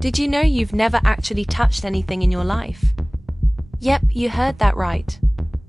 Did you know you've never actually touched anything in your life? Yep, you heard that right.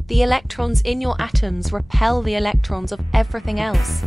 The electrons in your atoms repel the electrons of everything else,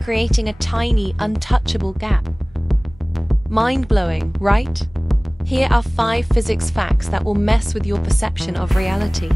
creating a tiny, untouchable gap. Mind blowing, right? Here are five physics facts that will mess with your perception of reality.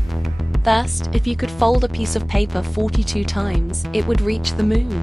First, if you could fold a piece of paper 42 times, it would reach the moon.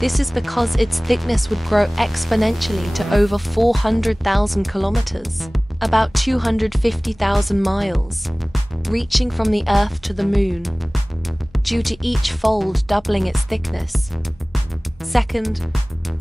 This is because its thickness would grow exponentially to over 400,000 kilometers, about 250,000 miles, reaching from the Earth to the Moon, due to each fold doubling its thickness. Second,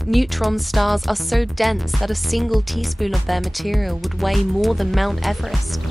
neutron stars are so dense that a single teaspoon of their material would weigh more than Mount Everest.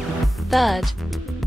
Third,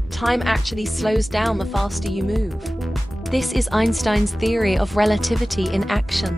time actually slows down the faster you move. This is Einstein's theory of relativity in action.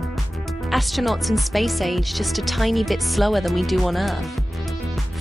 Astronauts in space age just a tiny bit slower than we do on Earth.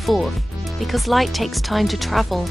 Fourth, because light takes time to travel,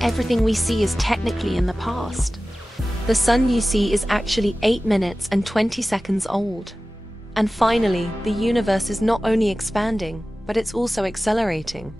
everything we see is technically in the past. The sun you see is actually 8 minutes and 20 seconds old. And finally, the universe is not only expanding, but it's also accelerating.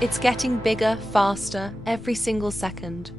It's getting bigger, faster, every single second.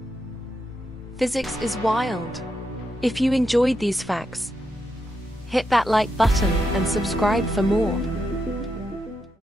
Physics is wild. If you enjoyed these facts, hit that like button and subscribe for more.